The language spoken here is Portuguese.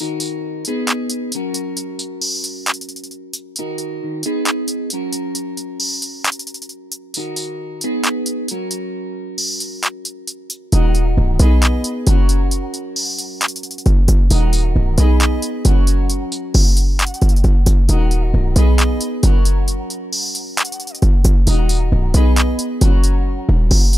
Música